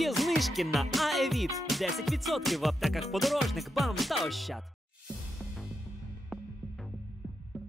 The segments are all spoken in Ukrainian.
Є знижки на Аевіт 10% в аптеках подорожник, бам та ощад.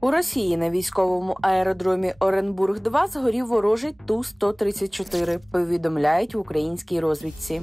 У Росії на військовому аеродромі Оренбург 2 згорів ворожий Ту-134, повідомляють в українській розвідці.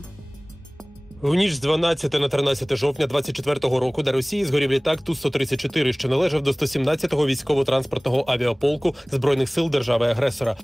В ніч з 12 на 13 жовтня 24-го року до Росії згорів літак Ту-134, що належав до 117-го військово-транспортного авіаполку збройних сил держави-агресора.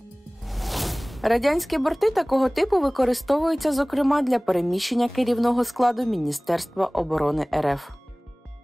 Радянські борти такого типу використовуються, зокрема, для переміщення керівного складу Міністерства оборони РФ.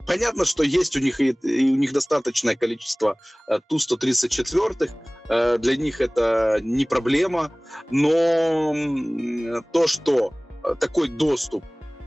Понятно, что есть у них и, и у них достаточное количество э, Ту-134. Э, для них это не проблема. Но м, то, что э, такой доступ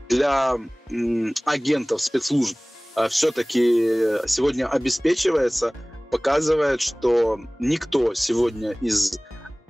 для м, агентов спецслужб все-таки сегодня обеспечивается, показывает, что никто сегодня из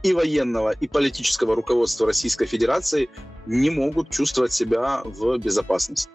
и военного, и политического руководства Российской Федерации не могут чувствовать себя в безопасности.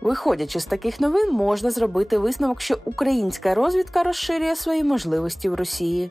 Виходячи з таких новин, можна зробити висновок, що українська розвідка розширює свої можливості в Росії.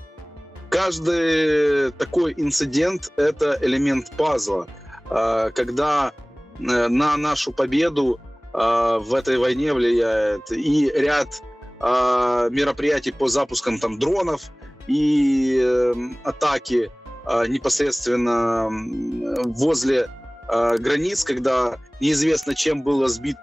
Каждый такой инцидент – это элемент пазла, А, когда э, на нашу победу а, в этой войне влияет и ряд а, мероприятий по запускам там дронов и э, атаки а, непосредственно м, возле а, границ, когда неизвестно, чем было сбит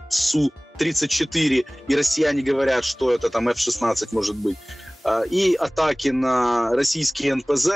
Су-34, и россияне говорят, что это там F-16 может быть, А, и атаки на российские НПЗ,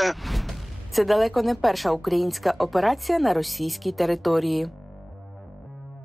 Це далеко не перша українська операція на російській території.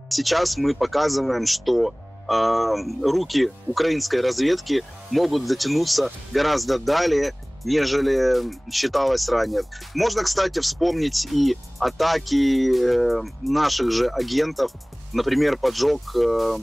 Сейчас мы показываем, что э, руки украинской разведки могут дотянуться гораздо далее, нежели считалось ранее. Можно, кстати, вспомнить и атаки э, наших же агентов, например, поджог э,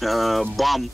э, БАМ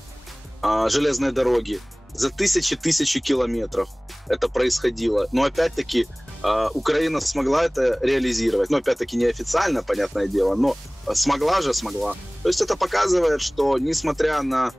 э, железной дороги. За тысячи-тысячи километров это происходило. Но опять-таки э, Украина смогла это реализировать. Ну, опять-таки, неофициально, понятное дело, но смогла же, смогла. То есть это показывает, что несмотря на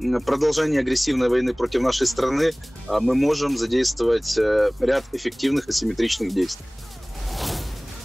м, продолжение агрессивной войны против нашей страны, а, мы можем задействовать э, ряд эффективных асимметричных действий.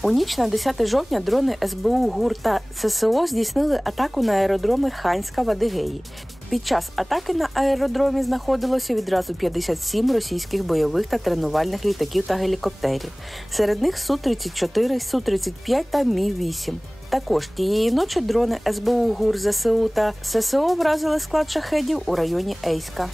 У ніч на 10 жовтня дрони СБУ ГУР та ССО здійснили атаку на аеродроми Ханська в Адигеї. Під час атаки на аеродромі знаходилося відразу 57 російських бойових та тренувальних літаків та гелікоптерів. Серед них Су-34, Су-35 та Мі-8. Також тієї ночі дрони СБУ ГУР ЗСУ та ССО вразили склад шахедів у районі Ейська.